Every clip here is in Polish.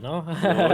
no.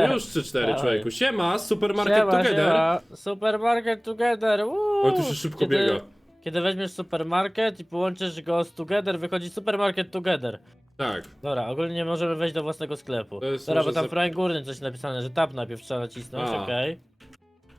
No już 3-4 Dawaj. człowieku. Siema, Supermarket Siema, Together. siema. Supermarket Together. Uuu. O, tu się szybko kiedy, biega. Kiedy weźmiesz supermarket i połączysz go z Together, wychodzi Supermarket Together. Tak. Dobra, ogólnie nie możemy wejść do własnego sklepu. To jest Dobra, może bo tam w prawym górnym coś napisane, że tab najpierw trzeba nacisnąć, A. okej.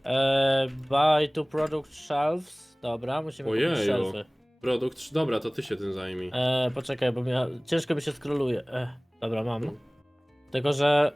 Eee, buy to product shelves. Dobra, musimy kupić Ojeju. shelfy. Produkt. Dobra, to ty się tym zajmij. Eee, poczekaj, bo ja, ciężko mi się skroluje. Eee, dobra, mam. Mm. Tylko, że...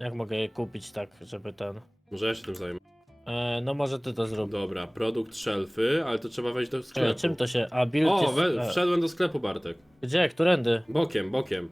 Jak mogę je kupić tak, żeby ten... Może ja się tym zajmę. Eee, no może ty to zrób. Dobra, produkt szelfy, ale to trzeba wejść do Czekaj, sklepu. czym to się... A, build O, jest... we, e, wszedłem do sklepu Bartek. Gdzie? Którędy? Bokiem, bokiem.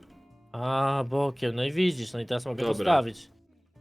A, bokiem, no i widzisz, no i teraz mogę Dobra. postawić.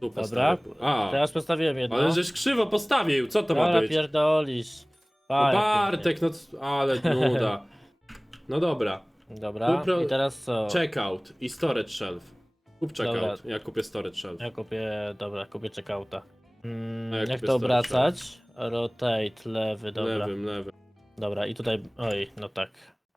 Tu Dobra. postawię. A, Teraz postawiłem jedno. ale żeś krzywo postawił, co to ma Dobra, być? pierdolisz. No jak Bartek, no c- ale nuda. No dobra. Dobra, Upro- i teraz co? checkout i storage shelf. Kup checkout, Dobra. ja kupię storage shelf. Ja kupię, dobra, kupię checkouta. Mm, A ja jak kupię to storage obracać? Rotate, lewy, dobra. Lewym, lewym. Dobra, i tutaj, oj, no tak.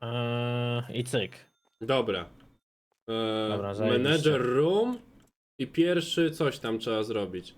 Eee, I cyk. Dobra. Eee, Dobra, zajebiście. manager room i pierwszy coś tam trzeba zrobić.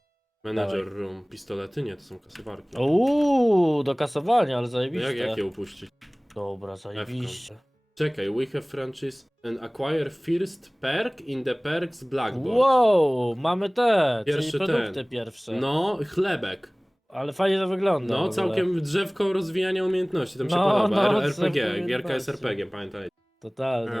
Manager room. Pistolety? Nie, to są kasywarki. Uuu, do kasowania, ale No zajebiście. jak, jak je upuścić? Dobra, zajebiście. Czekaj, we have franchise and acquire first perk in the perks blackboard. Wow, mamy te, Pierwszy czyli produkty ten. pierwsze. No, chlebek. Ale fajnie to wygląda. w No, ogóle. całkiem drzewko rozwijania umiejętności, to mi się No, podoba. no, R- RPG, gierka jest umiejętności. RPG, pamiętaj. Totalnie.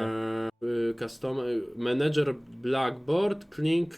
Eee, custom, y, manager blackboard, klink...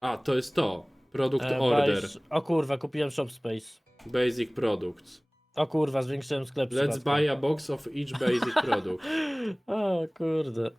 A, to jest to. Product E, order. buy- O kurwa, kupiłem shop space. Basic products. O kurwa, zwiększyłem sklep Let's przypadkiem. buy a box of each basic product. O kurde.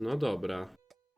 No dobra.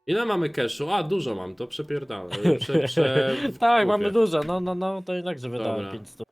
Ile mamy cashu? A, dużo mam, to przepierdolę. Prze, prze, tak, kupię. mamy dużo, no, no, no, to jednakże wydałem Dobra. 500.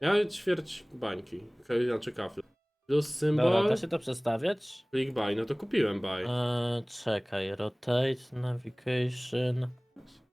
Ja ćwierć bańki, Ke- znaczy kafle. Plus symbol, Dobra, da się to przestawiać? click buy, no to kupiłem buy. Eee, czekaj, rotate, navigation.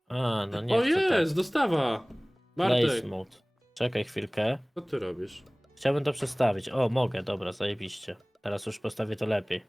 A, no nie o chcę tak. jest, dostawa! Place Bartek, mode. Czekaj chwilkę. co ty robisz? Chciałbym to przestawić. O, mogę, dobra, zajebiście. Teraz już postawię to lepiej.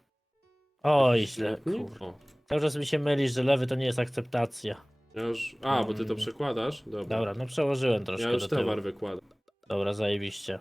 Oj, źle, kurwa. Cały czas mi się mylisz, że lewy to nie jest akceptacja. ja już... A, bo ty to przekładasz? Dobra. Dobra, no przełożyłem troszkę ja już do tyłu. towar wykładam. Dobra, zajebiście.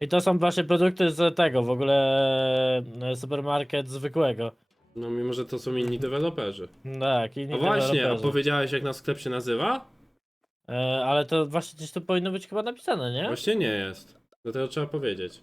I to są wasze produkty z tego, w ogóle e, supermarket zwykłego. No mimo, że to są inni deweloperzy. Tak, i No właśnie, a powiedziałeś jak na sklep się nazywa? e, Ale to właśnie gdzieś to powinno być chyba napisane, nie? Właśnie nie jest. Dlatego trzeba powiedzieć.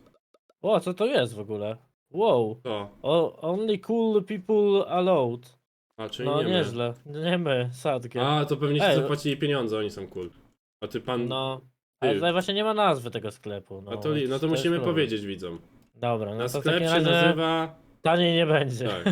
O, co to jest w ogóle? Wow. To. O, only cool people allowed. A, czyli No nie my. nieźle. Nie my, sadkę. A, to pewnie Ej, zapłacili pieniądze, oni są cool. A ty pan... No. Ty. Ale tutaj właśnie nie ma nazwy tego sklepu. No, A to, li- no to jest musimy problem. powiedzieć widzom. Dobra, no Na to w sklep takim się razie nazywa... taniej nie będzie. Tak.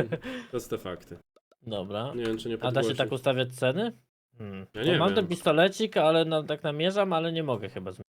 To jest te fakty. Dobra. Nie wiem, czy nie A da się tak ustawiać ceny? Hmm. Ja No nie mam wiem. ten pistolecik, ale na, tak namierzam, ale nie mogę chyba. zmi-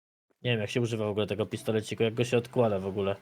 Nie wiem jak się używa w ogóle tego pistoleciku, jak go się odkłada w ogóle.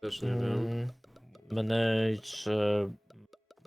Też nie wiem. Mm, Manage e,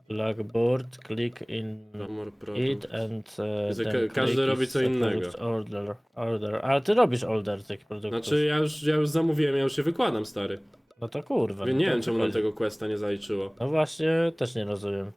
blackboard, click in No more it product. and e, then ka- każdy click robi is co innego. product Order, order. Ale ty robisz order tych produktów. Znaczy ja już, ja już zamówiłem, ja już się wykładam, stary. No to kurwa. nie no to wiem, czemu nam chodzi? tego questa nie zaliczyło. No właśnie, też nie rozumiem.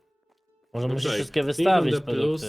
Może No musisz wszystkie wystawić the produkty.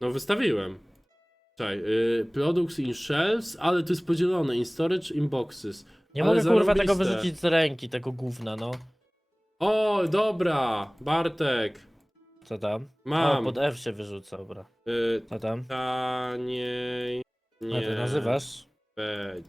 No wystawiłem. Czekaj, y, products in shelves, ale to jest podzielone in storage in boxes. Nie ale mogę kurwa tego wyrzucić z ręki, tego gówna, no. O, dobra, Bartek. Co tam? Mam. O, pod F się wyrzuca, dobra. Y, Co tam? taniej. Nie. A ty nazywasz? Be-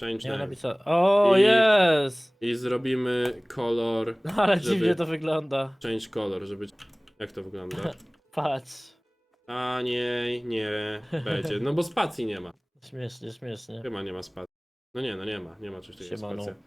Change Nie ma name. napisane. O, I- jest! I zrobimy kolor. No ale żeby- dziwnie to wygląda. Change color, żeby. Jak to wygląda? Patrz. Taniej, nie będzie. No bo spacji nie ma. Śmiesznie, śmiesznie. Chyba nie ma spacji. No nie, no nie ma, nie ma czegoś takiego Siemano. spacja.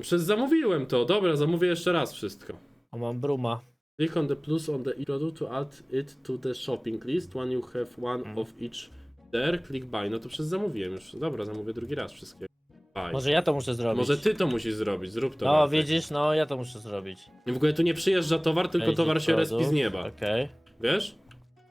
Przez zamówiłem to, dobra, zamówię jeszcze raz wszystko. O, mam bruma. Click on the plus on the product to add it to the shopping list. When you have one Mm. of each there, click buy. No to przez zamówiłem już. Dobra, zamówię drugi raz wszystkie. Buy. Może ja to muszę zrobić. Może ty to musisz zrobić, zrób to. No, Bartek. widzisz, no ja to muszę zrobić. I w ogóle tu nie przyjeżdża towar, tylko Basic towar się respi z product, nieba. Okej. Wiesz?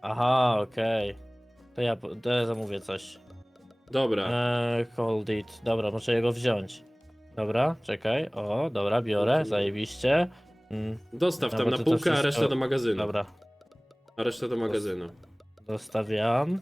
Aha, okej. To ja, po- to ja zamówię coś. Dobra. Eee, hold it. Dobra, muszę jego wziąć. Dobra, czekaj. O, dobra, biorę, zajebiście. Mm, Dostaw tam dobra, na to to półkę, a wszystko- resztę do magazynu. dobra. A resztę do magazynu. Dostawiam.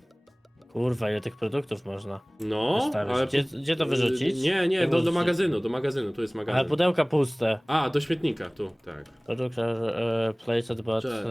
Kurwa, ile tych produktów można No, ale... Gdzie, gdzie to wyrzucić? Nie, nie, do, do wyrzucić? magazynu, do magazynu, tu jest Ale magazyn. pudełka puste. A, do śmietnika, tu, tak. Produkt e, placed but Cze-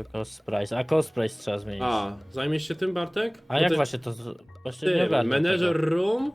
e, cost price. A cost price trzeba zmienić. A, A, zajmiesz się tym, Bartek? Bo jak ty- właśnie to... z- Właśnie nie Ty, ogarniam manager tego. room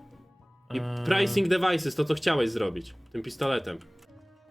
i Eee. pricing devices, to co chciałeś zrobić, tym pistoletem.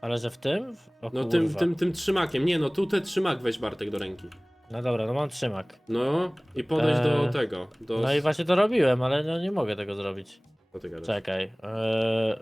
Ale że w tym? O, No kurwa. tym, tym, tym trzymakiem, nie no, tu ten trzymak weź Bartek do ręki. No dobra, no mam trzymak. No i podejść do Eee, tego, do... No i właśnie to robiłem, ale no nie mogę tego zrobić. Co ty gadasz? Czekaj. Eee...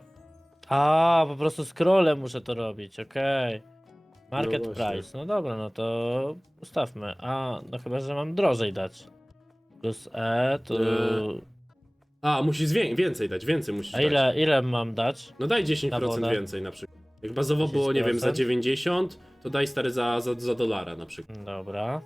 A, po prostu scrollem muszę to robić, okej. Market No właśnie. price. No dobra, no to ustawmy. A, no chyba, że mam drożej dać. Plus E, to... Eee, A, musisz zwię- więcej dać, więcej musisz A dać. ile, ile mam dać? No daj Na 10% wodę? więcej na przykład. Jak bazowo było, nie wiem, za 10%? 90, to daj stary za, za, za dolara na przykład. Dobra.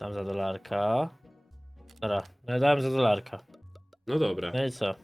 Dam za dolarka. Dobra, no ja dałem za dolarka. No dobra. No i co?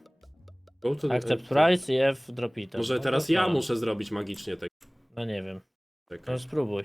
Go to- Accept e, price i F drop item. Może No teraz to ja co? muszę zrobić magicznie tak. No nie wiem. Czekaj. No spróbuj.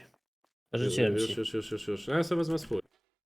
Rzuciłem już, ci. już, już, już, już. No ja sobie wezmę swój.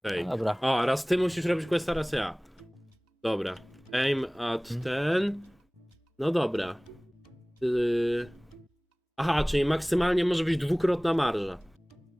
Ej. Dobra. O, raz ty musisz robić questa, raz ja. Dobra. Aim at Hmm. ten. No dobra. Yy... Aha, czyli maksymalnie może być dwukrotna marża.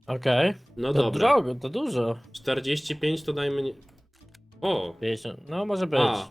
Okej. No To dobra. drogo, to dużo. 45 to dajmy... Nie... O! 50. No może być. A.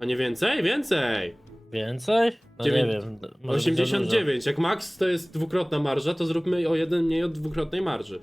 A nie więcej? Więcej! Więcej? No Dziewię- nie wiem. d- może być za 89. Jak max to jest dwukrotna marża, to zróbmy o jeden mniej od dwukrotnej marży.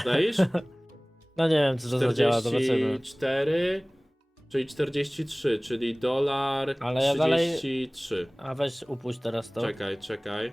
Zdajesz? No nie wiem, czy to zadziała, zobaczymy. 44, czyli 43, czyli dolar Ale ja dalej- 33. A weź upuść teraz to. Czekaj, czekaj.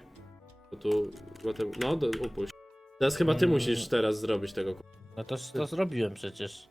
To tu, no do, upuść. Teraz chyba ty Mm. musisz teraz zrobić tego. No to, to zrobiłem przecież.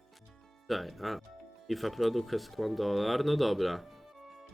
Daj, a. If a product has one dollar, no dobra.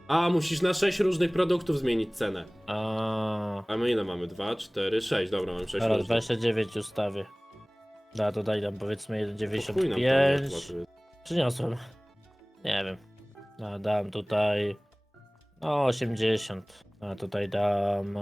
A, musisz na 6 różnych produktów zmienić cenę. A, A my ile mamy? 2, 4, 6. Dobra, mamy 6 Teraz różnych. 29 ustawię. Da, to daj nam powiedzmy To chuj nam to 1,95. nie Przyniosłem. Nie wiem. A, dam tutaj. No, 80. A tutaj dam.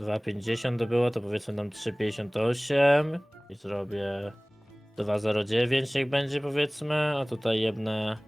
2,50 to było, to powiedzmy dam 3,58. I zrobię 2,09 niech będzie powiedzmy. A tutaj jedne.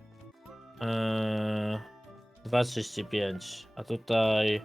Yy, 2,35. A tutaj.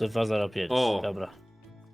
2,05. O. Dobra.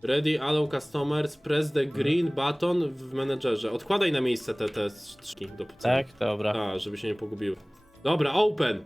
Ready, allow customers, press the green button w menedżerze. Odkładaj na miejsce te, te strzki do ceny. Tak, dobra. A, żeby się nie pogubiły. Dobra, open!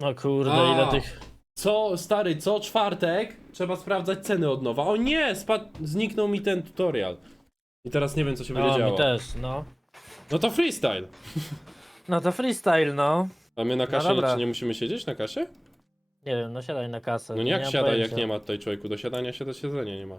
No kurde, A. ile tych. Co, stary, co czwartek trzeba sprawdzać ceny od nowa. O nie, zniknął mi ten tutorial. I teraz nie wiem, co się będzie No, mi działo. też, no. No to freestyle. No to freestyle, no. A my na kasie dobra. nie, musimy siedzieć na kasie? Nie wiem, no siadaj na kasę. No nie jak mam siadaj, jak pojęcia. nie ma tutaj człowieku do siadania, siada siedzenia nie ma.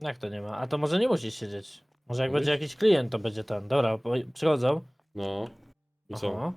Jak to nie ma? A to może nie musisz siedzieć. Może jak Mówisz? będzie jakiś klient, to będzie ten. Dobra, przychodzą. No. I co? Aha.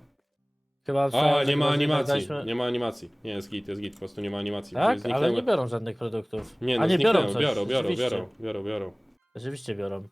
Chyba A, obstawiam, że nie ma animacji. Nie ma animacji. Nie, jest git, jest git, po prostu nie ma animacji. Tak, Zniknęły- ale nie biorą żadnych produktów. Nie, no A nie biorą coś. biorą, biorą, rzeczywiście. biorą, biorą, biorą. Rzeczywiście biorą.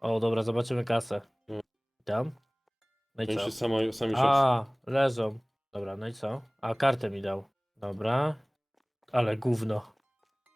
O, dobra, zobaczymy kasę. No. Tam. No i Oni co? się samo, sami się A, leżą. Dobra, no i co? A, kartę mi dał. Dobra. Ale gówno.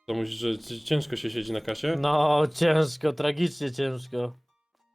To musisz, że ciężko się siedzi na kasie? No, ciężko, tragicznie ciężko.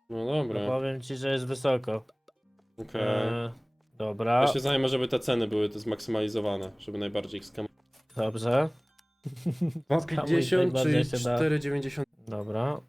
No No, dobra, powiem ci, że jest wysoko. okej. E, dobra, Ja się zajmę, żeby te ceny były te zmaksymalizowane, żeby najbardziej ich skamować. dobrze. Skamuj najbardziej się da. 4,90. Dobra.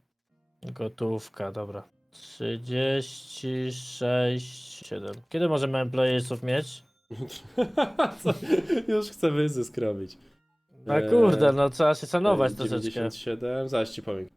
Gotówka, dobra. 36, 7. Kiedy możemy employeesów mieć? Co? Już chcę wyzysk robić. No Eee, kurde, no trzeba się szanować troszeczkę. 97, zaraz ci powiem.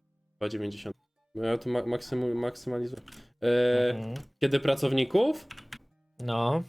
2,90. No ja tu ma maksymalizuję. Eee, Mhm. Kiedy pracowników? No,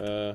E,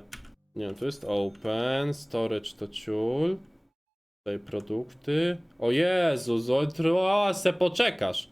nie wiem, tu jest open, storage to ciul. Tutaj produkty. O Jezu, o, se poczekasz.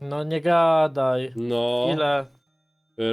no nie gadaj. No. Ile?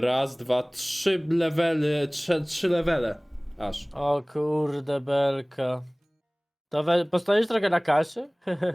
Raz, dwa, trzy levely, trzy, trzy levele. Aż. O kurde, belka. To we... postoisz trochę na kasie?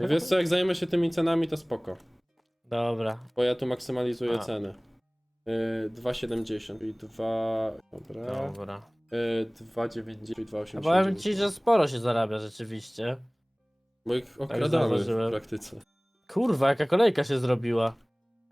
Wiesz co, jak zajmę się tymi cenami, to spoko. Dobra. Bo ja tu maksymalizuję A. ceny. Y, 2,70 i 2... Dobra. Dobra. Y, 2,90 i 2,80. No powiem ci, że sporo się zarabia rzeczywiście. Bo ich okradamy w zauważyłem. praktyce. Kurwa, jaka kolejka się zrobiła.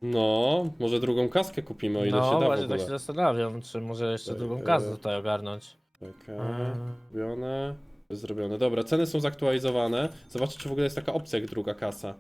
No, może drugą kaskę kupimy, o ile no się da w właśnie ogóle. tak się zastanawiam, czy może jeszcze Tak, drugą e, kasę tutaj ogarnąć. Czekaj, zrobione, zrobione. Dobra, ceny są zaktualizowane. Zobaczcie, czy w ogóle jest taka opcja jak druga kasa.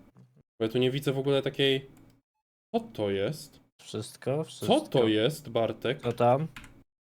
Bo ja tu nie widzę w ogóle takiej... Co to jest? Wszystko, wszystko. Co to jest, Bartek? Co tam?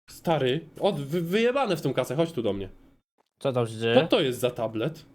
Stary, od, wy, wyjebane w tą kasę, chodź tu do mnie. Co tam się Co dzieje? to jest za tablet?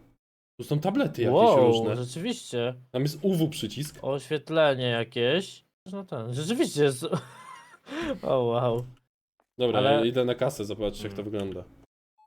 Tu są tablety jakieś wow, różne. rzeczywiście. Tam jest UW przycisk. Oświetlenie jakieś. No ten, rzeczywiście jest. O wow. Dobra, Ale- ja idę na kasę, zobaczcie jak to Mm. wygląda.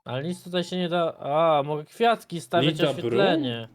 Ale nic tutaj się nie da. A, mogę kwiatki stawiać Nita oświetlenie.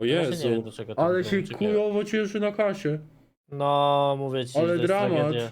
O Właśnie nie wiem Jezu. do czego to Ale było, się czekaj. kujowo cieszy na kasie. No, mówię ci, Ale to jest dramat. tragedia.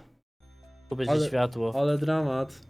Tu będzie Ale- światło. Ale dramat.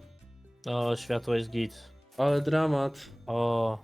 O, światło jest git. Ale dramat. O,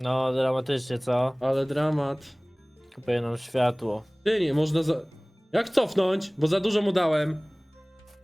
no dramatycznie, co? Ale dramat. Kupuję nam światło. Ty nie, można za... Jak cofnąć? Bo za dużo mu dałem.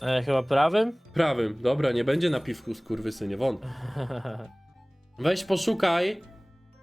E, chyba prawym? Prawym. Dobra, nie będzie na piwku, skurwysynie, won. Weź poszukaj,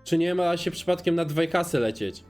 czy nie ma się przypadkiem na dwie kasy lecieć.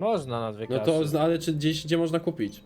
Można na dwie No kasy. to, zna- ale czy gdzieś, gdzie można kupić?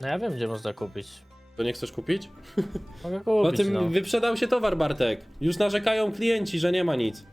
No ja wiem, gdzie można kupić. To nie chcesz kupić? Mogę Po kupić, tym no. wyprzedał się towar, Bartek. Już narzekają klienci, że nie ma nic.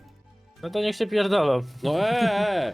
No to niech się pierdolą. No eee!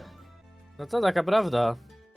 No to taka prawda.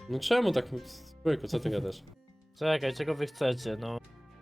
No czemu tak? Człowieku, co ty gadasz? Czekaj, czego wy chcecie, no.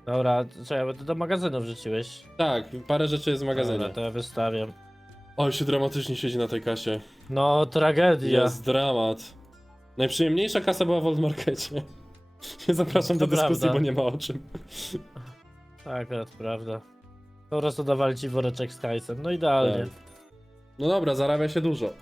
Dobra, czekaj, bo ty do magazynu wrzuciłeś. Tak, parę rzeczy jest w magazynie. Dobra, to ja wystawiam. Oj, się dramatycznie siedzi na tej kasie. No, tragedia. Jest dramat. Najprzyjemniejsza kasa była w Old Markecie. Nie zapraszam do To dyskusji, prawda. bo nie ma o czym. Tak, akurat prawda. Po prostu dawali ci woreczek z hajsem. No idealnie. Tak. No dobra, zarabia się dużo.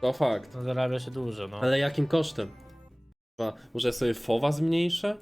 To fakt. No zarabia się dużo, no. Ale jakim kosztem? Chyba, Może ja sobie fowa zmniejszę?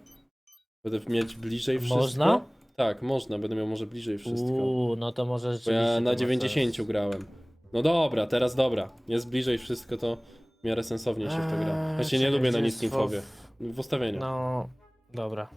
Będę mieć bliżej wszystko? Można? Tak, można, będę miał może bliżej wszystko. Uuu, no to może Bo rzeczywiście. ja to na ma 90 sens. grałem. No dobra, teraz dobra. Jest bliżej wszystko, to w miarę sensownie się w to gra. Ja się nie lubię na gdzie niskim fobie. W ustawieniu. No, dobra.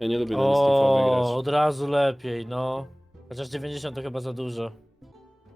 Ja nie lubię na fobie O, grać. od razu lepiej, no. Chociaż 90 to chyba za dużo.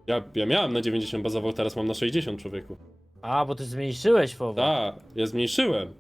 Ja, ja miałem na 90 bazował, teraz mam na 60 człowieku. A, bo ty zmniejszyłeś fowa. Tak, ja zmniejszyłem,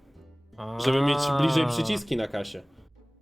żeby mieć bliżej przyciski na kasie.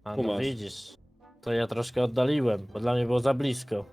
A, no widzisz. To ja troszkę oddaliłem, bo dla mnie było za blisko.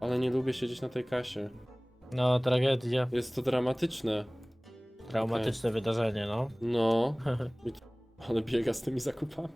Ale nie lubię siedzieć na tej kasie. No, tragedia. Jest to dramatyczne. Traumatyczne wydarzenie, no. No. I Ale biega z tymi zakupami.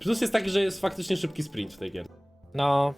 Plus jest taki, że jest faktycznie szybki sprint w tej gier. No,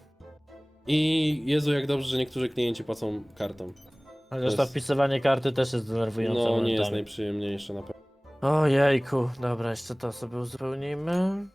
I Jezu, jak dobrze, że niektórzy klienci płacą kartą. chociaż to jest- wpisywanie karty też jest denerwujące No, nie jest momentami. najprzyjemniejsze na pewno. Ojejku, dobra, jeszcze to sobie uzupełnimy.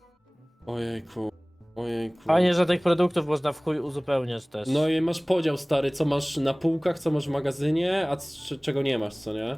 Ojejku. Ojejku. Fajnie, że tych produktów można w chuj uzupełniać też. No i masz podział stary, co masz na półkach, co masz w magazynie, a c- czego nie masz, co nie?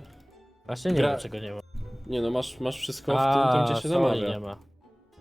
Właśnie nie gra- wiem, czego nie ma. Nie no, masz, masz wszystko w tym, tam gdzie się soli zamawia. nie ma.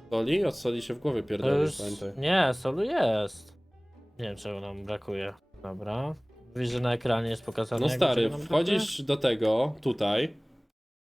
Soli? Od soli się w głowie To pierdoli, już... pamiętaj. Nie, solu jest. Nie wiem, czego nam brakuje. Dobra. Widzisz, że na ekranie jest pokazane. No stary, czego nam wchodzisz do tego, tutaj,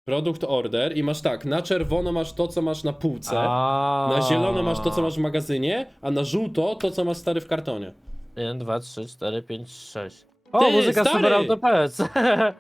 produkt order i masz tak, na czerwono masz to, co masz na półce, A. na zielono masz to, co masz w magazynie, a na żółto to, co masz stary w kartonie. 1, 2, 3, 4, 5, 6. O, Ty, muzyka stary! Super Auto.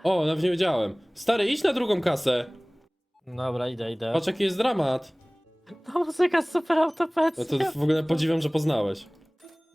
O, nawet nie wiedziałem. Stary, idź na drugą kasę. Dobra, idę, idę. Patrz jaki jest dramat. No, muzyka Super. No to w ogóle podziwiam, że poznałeś.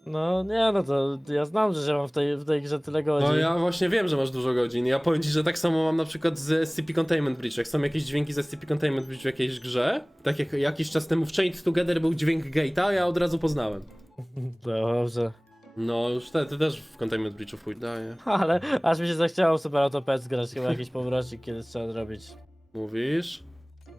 No nie, no to ja znam, że mam w tej, w tej grze tyle godzin. No ja właśnie wiem, że masz dużo godzin. Ja powiem ci, że tak samo mam na przykład z SCP Containment Bridge. Jak są jakieś dźwięki z SCP Containment Bridge w jakiejś grze, tak jak jakiś czas temu w Chained Together był dźwięk gate'a, ja od razu poznałem. Dobrze. No już te, ty też w Containment Bridge'u chuj daje. Ale aż mi się zachciało w Super Auto PS grać, chyba jakiś powrocik kiedyś trzeba zrobić. Mówisz?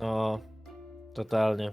No, totalnie.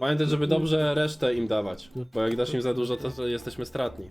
Pamiętaj, żeby dobrze resztę im dawać, bo jak dasz im za dużo, to, jesteśmy stratni.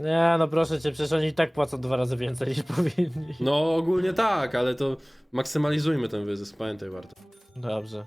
Nie, no proszę cię, przecież oni i tak płacą dwa razy więcej niż powinni. No ogólnie tak, ale to maksymalizujmy ten wyzysk, pamiętaj warto. Dobrze.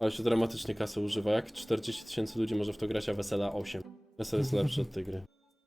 Ale się dramatycznie kasy używa, jak 40 tysięcy ludzi może w to grać, a Wesela 8. Wesel jest lepszy od tej gry.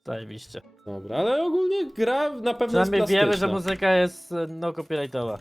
Zajebiście. Dobra, ale ogólnie gra na pewno jest Przynajmniej wiemy, że plastyczna. muzyka jest no copyrightowa.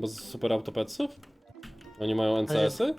Bo z super autopetsów? Oni mają NCS-y?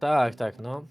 Tak, tak, no.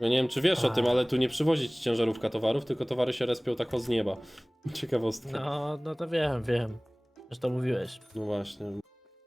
Ja nie wiem, czy wiesz o A. tym, ale tu nie przywozić ciężarówka towarów, tylko towary się respią tak o z nieba. Ciekawostka. No. No, no to wiem, wiem. Już to mówiłeś. właśnie.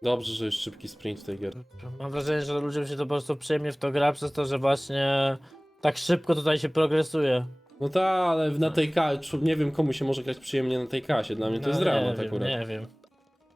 Dobrze, że jest szybki sprint tej gier. Mam wrażenie, że ludziom się to po prostu przyjemnie w to gra przez to, że właśnie tak szybko tutaj się progresuje. No tak, ale na tej kasie, nie wiem komu się może grać przyjemnie na tej kasie, dla mnie to jest No, dramat wiem, akurat. Nie wiem.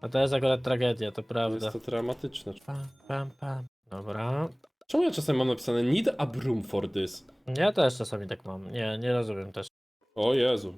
A to jest akurat tragedia, to prawda. Jest to dramatyczne. Pam, pam, pam. Dobra. Czemu ja czasem mam napisane need a broom for this? Ja też czasami tak mam. Nie, nie rozumiem też. O Jezu.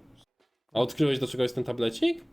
A odkryłeś do czego jest ten tablecik?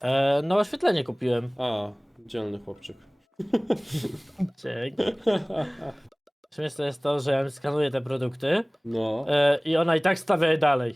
E, no oświetlenie kupiłem. A, dzielny chłopczyk. Dzięki. Śmieszne jest to, że ja skanuję te produkty No. e, i ona i tak stawia je dalej.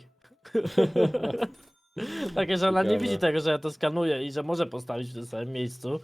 Takie, że ona nie Ciekawe. widzi tego, że ja to skanuję i że może postawić w tym samym miejscu.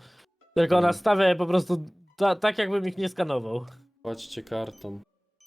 Tylko ona Mhm. stawia je po prostu ta, tak, jakbym ich nie skanował. Płaćcie kartą.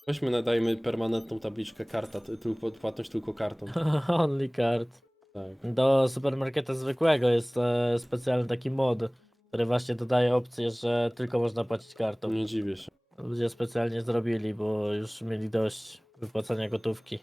Weźmy, nadajmy permanentną tabliczkę karta, ty- tylko, płatność tylko kartą. Only card. Tak. Do supermarketa zwykłego jest e, specjalny taki mod, który właśnie dodaje opcję, że tylko można płacić kartą. Nie dziwię się. Ludzie specjalnie zrobili, bo już mieli dość wypłacania gotówki.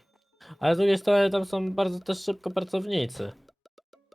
Ale z drugiej strony tam są bardzo też szybko pracownicy.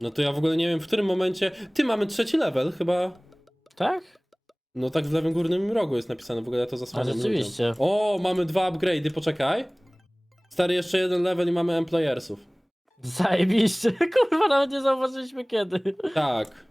No to ja w ogóle nie wiem w którym momencie. Ty mamy trzeci level chyba. Tak? No tak w lewym górnym rogu jest napisane, w ogóle ja to zasłaniam A, rzeczywiście. ludziom. O, mamy dwa upgrade'y, poczekaj. Stary, jeszcze jeden level i mamy employersów. Zajebiście, kurwa, nawet nie zauważyliśmy kiedy. Tak.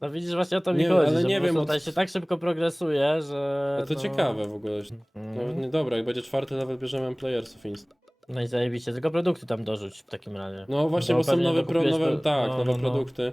No widzisz, właśnie o to mi Nie, chodzi, ale że nie wiem, prostu od- tutaj się tak szybko progresuje, że... No to no... ciekawe w ogóle. Nawet Mhm. nie dobra, jak będzie czwarty level, bierzemy employersów inst. No i zajebiście, tylko produkty tam dorzuć w takim razie. No właśnie, Bo bo są pewnie nowe, pro, dokupiłeś nowe pro- tak, no, nowe no, no. produkty.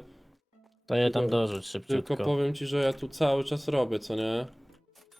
To je tam tylko- dorzuć szybciutko. Tylko powiem ci, że ja tu cały czas robię, co nie?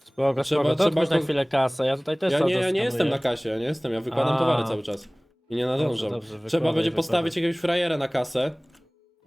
Spoko, Trzeba- spoko, trzeba na kon- chwilę kasę, ja tutaj też Ja cały nie, czas ja nie skanuję. jestem na kasie, ja nie jestem, ja wykładam A. towary cały czas. I nie nadążam. Dobrze, dobrze, Trzeba wykładaj, będzie wykładaj. postawić jakiegoś frajera na kasę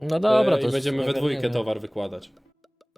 No dobra, e, to i będziemy we dwójkę ogarniemy. towar wykładać.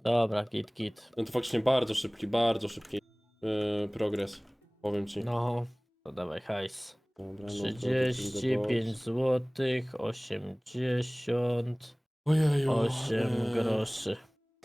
Dobra, git, git. No to faktycznie bardzo szybki, bardzo szybki yy, progres. Powiem ci. No, to dawaj hajs. Dobra, no, product in the 35 box. zł, 80, Ojeju. 8 eee. groszy.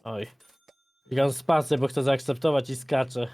Oj. Klikam spację, bo chcę zaakceptować i skaczę.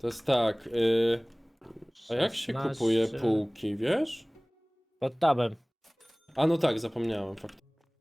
To jest tak. Yy, a jak się 16. kupuje półki, wiesz? Pod tabem. A no tak, zapomniałem fakt.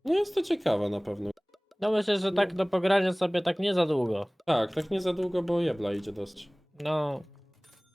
No jest to ciekawe na pewno. No myślę, że tak do pogrania sobie tak nie za długo. Tak, tak nie za długo, bo jebla idzie dosyć. No,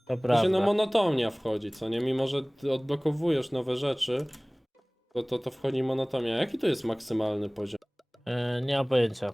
to To się prawda. no monotonia wchodzi, co nie? Mimo, że ty odblokowujesz nowe rzeczy, to, to, to wchodzi monotonia. Jaki to jest maksymalny poziom? E, nie mam pojęcia.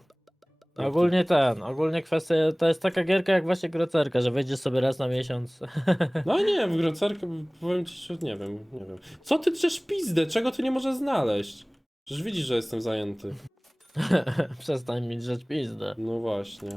Ogólnie ten, ogólnie kwestia, to jest taka gierka jak właśnie grocerka, że wejdziesz sobie raz na miesiąc. No nie, w grocerkę powiem ci, że nie wiem, nie wiem. Co ty drzesz pizdę? Czego ty nie możesz znaleźć? Przecież widzisz, że jestem zajęty. Przestań mi drzeć pizdę. No właśnie.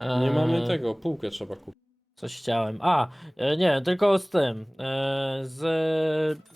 E, Nie mamy tego, półkę trzeba kupić. Coś chciałem. A, e, nie, tylko z tym. E, z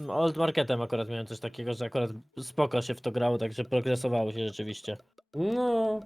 e, Old Marketem akurat miałem coś takiego, że akurat spoko się w to grało, także progresowało się rzeczywiście. No.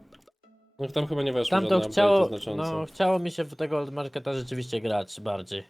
No tam chyba nie weszło Tam żadne to chciało, update'y znaczące. no, chciało mi się w tego Old Marketa rzeczywiście grać bardziej.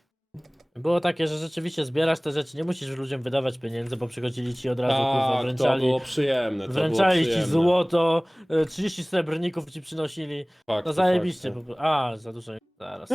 Było takie, że rzeczywiście zbierasz te rzeczy, nie musisz ludziom wydawać pieniędzy, bo przychodzili ci od razu, kurwa, Tak, to wręczali, było przyjemne, to wręczali było ci przyjemne. złoto, e, 30 srebrników ci przynosili. Fakt, No zajebiście, po prostu. A, za dużo. Zaraz.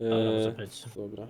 Ale może Eee, być. Dobra.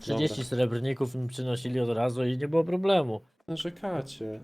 30 srebrników mi przynosili od razu i nie było problemu. Narzekacie.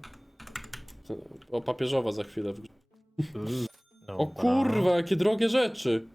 O papieżowa za chwilę. w- O Dobra. kurwa, jakie drogie rzeczy.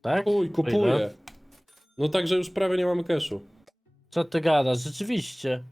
Tak? Uj, kupuję. No także już prawie nie mamy cashu. Co ty gadasz? Rzeczywiście.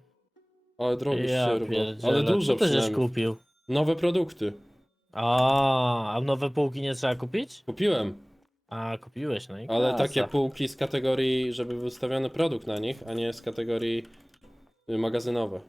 Ale drogi Ja się robią. pierdzielę. Ale dużo Co ty żeś przynajmniej. kupił? Nowe produkty. A, a nowe półki nie trzeba kupić? Kupiłem. A, kupiłeś, no i Ale klasa. takie półki z kategorii, żeby był wystawiony produkt na nich, a nie z kategorii y, magazynowe.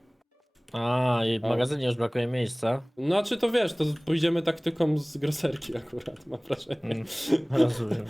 A, i w A. magazynie już brakuje miejsca. Znaczy to wiesz, to pójdziemy taktyką z groserki akurat, mam wrażenie. Mm, rozumiem.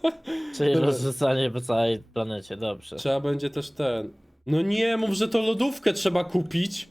Czyli rozrzucanie po całej planecie, dobrze. Trzeba będzie też ten. No nie mów, że to lodówkę trzeba kupić.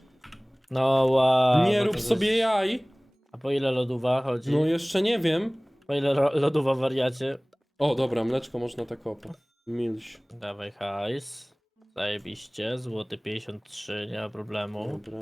No wow. nie no rób to sobie jaj. A po ile lodowa chodzi? No jeszcze nie wiem. Po ile ro- lodowa wariacie? O, dobra, mleczko można tak opa. Milś. Dawaj hajs. Zajebiście, złoty 53, nie ma problemu. Dobra.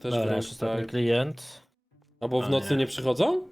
Też Dobra, wręcz ostatni tak. klient. Albo w A, nocy nie. nie przychodzą?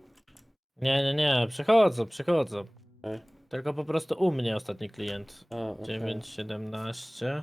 Nie, nie, nie, przychodzą, przychodzą. Okej. Tylko po prostu u mnie ostatni klient. A, okej. 9, 17.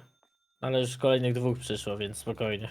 Ale już kolejnych dwóch przyszło, więc spokojnie.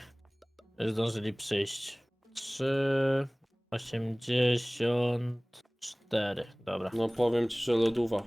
Już zdążyli przyjść. 3, 84. Dobra, No powiem ci, że lodowa.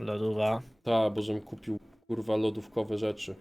lodowa. Ta, bo żem kupił kurwa lodówkowe rzeczy.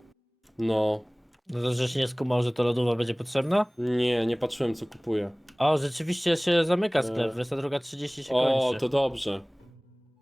No, No to żeś nie skumał, że to lodowa będzie potrzebna? nie, nie patrzyłem co kupuję. O, rzeczywiście się zamyka sklep, E. 22.30 się O, kończy. to dobrze.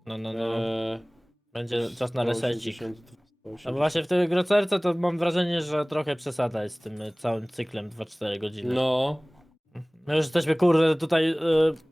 No, no, no. Eee, Będzie czas na resecik. 180, No 180. właśnie w tej grocerce to mam wrażenie, że trochę przesada jest z tym y, całym cyklem 2-4 godziny. No, My już jesteśmy kurde tutaj y,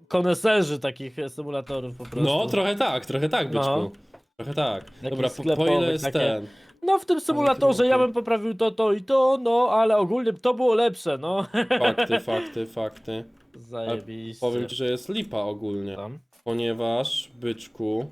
koneserzy takich y, symulatorów po prostu. no trochę tak, trochę tak, byczku. Trochę tak. Takich Dobra, po, po ile jest takie- ten? No w tym symulatorze ja bym poprawił to, to i to, no ale ogólnie to było lepsze, no. Fakty, fakty, fakty. Zajebiście. Powiem ci, że jest lipa ogólnie. Tam. Ponieważ, byczku,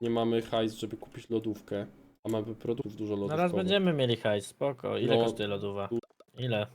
nie mamy hajs, żeby kupić lodówkę. A mamy produktów dużo No lodówkowych. raz będziemy mieli hajs, spoko. Ile No, kosztuje lodowa? Ile?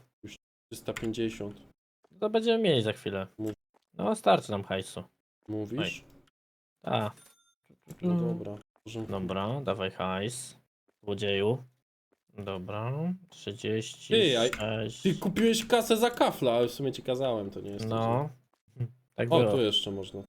350. To będziemy mieli za chwilę. Mów. No starczy nam hajsu. Mówisz? A. No dobra. Dobra, dawaj hajs. Złodzieju. Dobra, 36. Ty, a- Ty kupiłeś kasę za kafla, ale w sumie ci kazałem, to nie jest. No. Tak O, było. tu jeszcze można.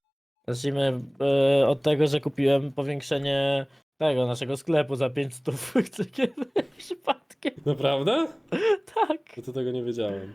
Zacznijmy e, od tego, że kupiłem powiększenie tego naszego sklepu za 500 przypadkiem. Naprawdę? Tak. No to tego nie wiedziałem.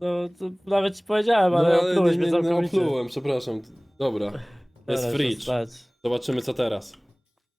No, to nawet ci powiedziałem, ale, no, oplułeś nie, mnie nie, nie całkowicie. oplułem, przepraszam. Dobra, jest fridge. Zobaczymy co teraz.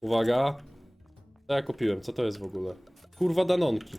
Uwaga. Co ja kupiłem? Co to jest w ogóle? Kurwa danonki.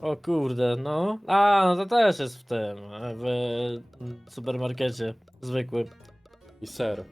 O kurde, no. A, no to też jest w tym, w supermarkecie zwykłym. I ser.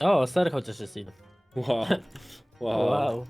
O, ser chociaż jest in. Wow. Wow. Wow.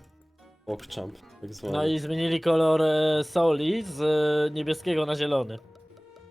Okczamp, tak zwany. No i zmienili kolor e, soli z e, niebieskiego na zielony.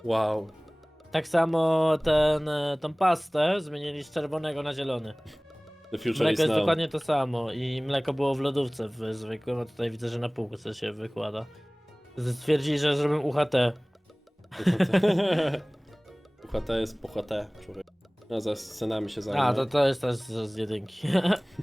Wow. Tak samo ten, e, tą pastę zmienili z czerwonego na zielony. The future Mleko is jest now. dokładnie to samo i mleko było w lodówce w zwykłym, a tutaj widzę, że na półce się wykłada. Stwierdzili, że zrobią UHT. UHT jest PHT, człowiek. No za scenami się zajmę. A, to, to jest też z z jedynki.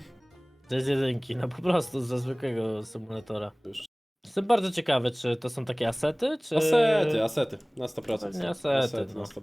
to jest z jedynki, no po prostu ze zwykłego symulatora. Już. Jestem bardzo ciekawy, czy to są takie asety, czy... Asety, asety, na 100%. Pewnie asety, na no. 100%.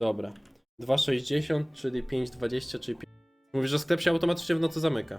Dobra. 2,60, czyli 5,20, czyli 5. Mówisz, że sklep się automatycznie w nocy zamyka.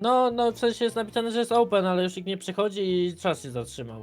No, no w sensie jest napisane, że jest open, ale już nikt nie przychodzi i czas się zatrzymał.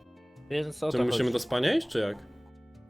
Więc o Czy to my musimy chodzi. do spania iść, czy jak?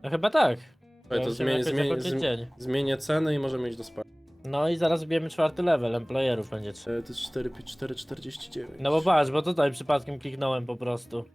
No chyba tak. Słuchaj, to Musimy jakoś zakończyć zmienię, dzień. zmienię cenę i możemy iść do spania. No i zaraz wbijemy czwarty level, employerów będzie trzeba. E, To jest 4,49. No bo patrz, bo tutaj przypadkiem kliknąłem po prostu.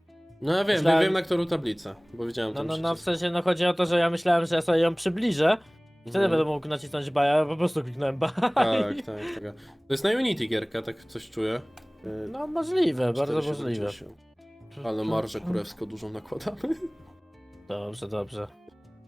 No ja wiem, Myślałem- ja wiem na którą tablicę, bo widziałem No, tam no, no, w sensie, no chodzi o to, że ja myślałem, że ja sobie ją przybliżę i wtedy Mhm. będę mógł nacisnąć baja, ja po prostu kliknąłem baja. Tak, tak, tak. To jest na Unity gierka, tak coś czuję. E, No możliwe, bardzo 4,70. możliwe. Ale marżę kurewsko dużą nakładamy. Dobrze, dobrze.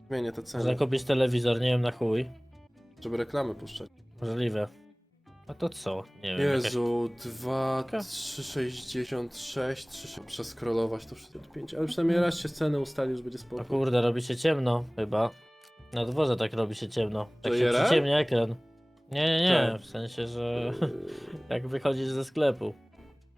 Zmienię te ceny, Można kupić telewizor, nie wiem na chuj. żeby reklamy puszczać. Możliwe. A to co? Nie wiem. jakaś- Jezu, 2, Taka. 3,66, 3, przeskrolować to wszystko do 5, ale przynajmniej raz się ceny ustali, już będzie O spoko. kurde, robi się ciemno chyba. Na dworze tak robi się ciemno. Tak To się IRL? przyciemnia ekran. Nie, nie, nie, Tak. w sensie, że Yy, jak wychodzisz ze sklepu.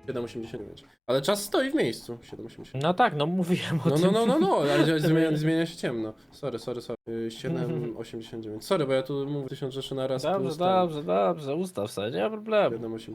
7,89. Ale czas stoi w miejscu. 7,89. No tak, no mówiłem o No, tym. no, no, no, no, ale zmienia, zmienia się ciemno. Sorry, sorry, sorry. Yy, 7,89. Sorry, bo ja tu mówię 1000 rzeczy na raz. Dobrze, plus dobrze, dobrze, ustaw sobie, nie ma problemu. 7,8.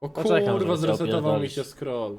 O Poczekam, żeby kurwa, zresetował mi opierdolić. się scroll.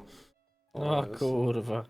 O Jezu. kurwa.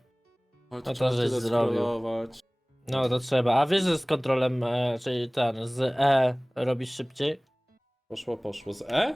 Chodź, no to trzeba żeś tyle zrobił. scrollować. No to trzeba. A wiesz, że z kontrolem, e, czyli ten, z E robisz szybciej? Poszło, poszło. Z E?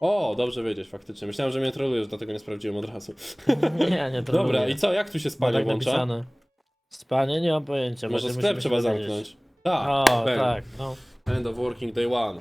O, dobrze wiedzieć, faktycznie. Myślałem, że mnie trolujesz, dlatego nie sprawdziłem od razu. Nie, nie to Dobra, i co, jak tu się spanie tak włącza? napisane. Spanie nie mam pojęcia. Może sklep trzeba dowiedzieć. zamknąć. Tak, O, bang. tak, no. End of working day one.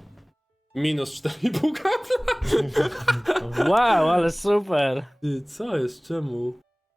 Minus 4,5 kapla. Wow, ale super. Ty, co jest, czemu?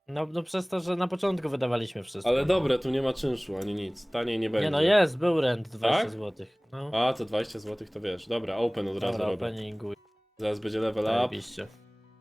No, no przez to, że na początku wydawaliśmy wszystko. Ale dobre, tu nie ma czynszu ani nic. Taniej nie będzie. Nie no jest, był rent 20 Tak? zł. No. A, to 20 zł to wiesz. Dobra, open od razu Dobra, robię. openinguj. Zaraz będzie level up. Zajebiście.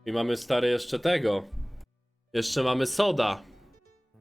I mamy stary jeszcze tego. Jeszcze mamy soda.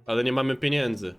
Ale nie mamy pieniędzy.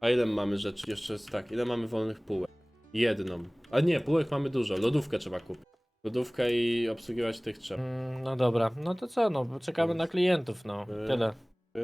A ile mamy rzeczy? Jeszcze jest tak, ile mamy wolnych półek? Jedną. A nie, półek mamy dużo. Lodówkę trzeba kupić. Lodówkę i obsługiwać tych trzeba. Mm, no dobra, no to co, no czekamy na klientów, no. Y, Tyle.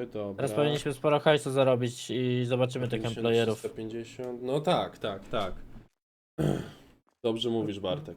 Ty, Dobra. Teraz powinniśmy sporo hajsu zarobić i zobaczymy tych 50, employerów. 350. No tak, tak, tak. Dobrze mówisz, Bartek.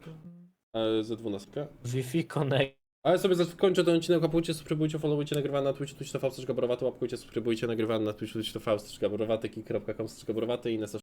E, ze 12. Wi-Fi Connect. Ale sobie zakończę ten odcinek, łapujcie, subskrybujcie, followujcie, nagrywamy na Twitch, Twitch TV, Gaborowaty, łapkujcie, subskrybujcie, nagrywamy na Twitch, Twitch TV, Gaborowaty, kik.com, Gaborowaty i na